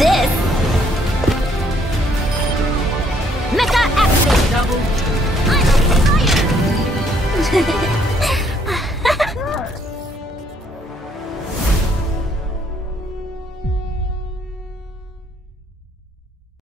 this! Mecha activate! Double. I'm on fire!